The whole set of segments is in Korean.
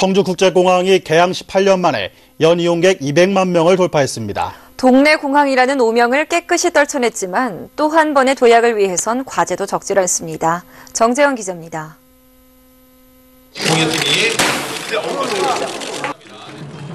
청주국제공항이 개항 18년 만에 연 이용객 200만 명을 돌파했습니다. 동네 공항이라는 오명을 깨끗이 떨쳐냈지만 또 한 번의 도약을 위해선 과제도 적질 않습니다. 정재영 기자입니다.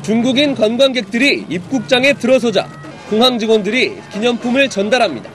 중국인 관광객들이 입국장에 들어서자 공항 직원들이 기념품을 전달합니다.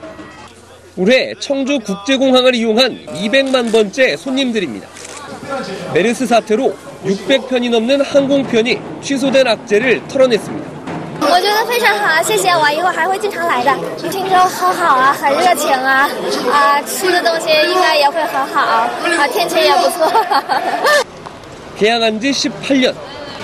올해 청주 국제공항을 이용한 200만 번째 손님들입니다. 메르스 사태로 600편이 넘는 항공편이 취소된 악재를 털어냈습니다. 我觉得非常好，谢谢我以后还会经常来的。听说好好啊，很热情啊，啊，吃的东西应该也会很好啊，天气也不错。 개항한 지 18년,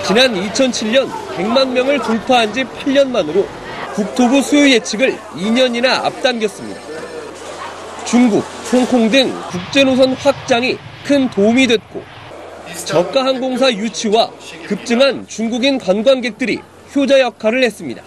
지난 2007년 100만 명을 돌파한 지 8년 만으로 국토부 수요 예측을 2년이나 앞당겼습니다. 중국, 홍콩 등 국제노선 확장이 큰 도움이 됐고 저가 항공사 유치와 급증한 중국인 관광객들이 효자 역할을 했습니다.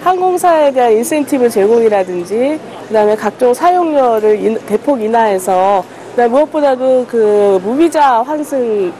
항공사에 대한 인센티브 제공이라든지 그다음에 각종 사용료를 인, 대폭 인하해서 그다음에 무엇보다도 그 무비자 환승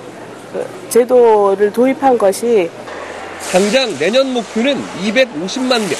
제도를 도입한 것이 당장 내년 목표는 250만 명.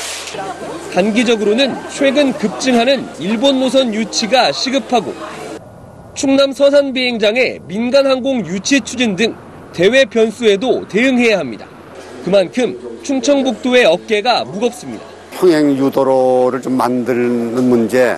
단기적으로는 최근 급증하는 일본 노선 유치가 시급하고 충남 서산 비행장의 민간 항공 유치 추진 등 대외 변수에도 대응해야 합니다. 그만큼 충청북도의 어깨가 무겁습니다. 평행 유도로를 좀 만드는 문제,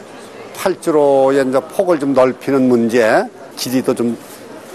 팔주로의 이제 폭을 좀 넓히는 문제, 길이도 좀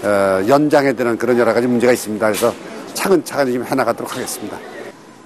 어, 연장해야 되는 그런 여러 가지 문제가 있습니다. 그래서 차근차근 지금 해나가도록 하겠습니다.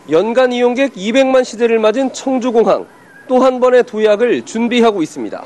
연간 이용객 200만 시대를 맞은 청주공항 또 한 번의 도약을 준비하고 있습니다.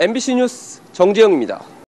MBC 뉴스 정재영입니다.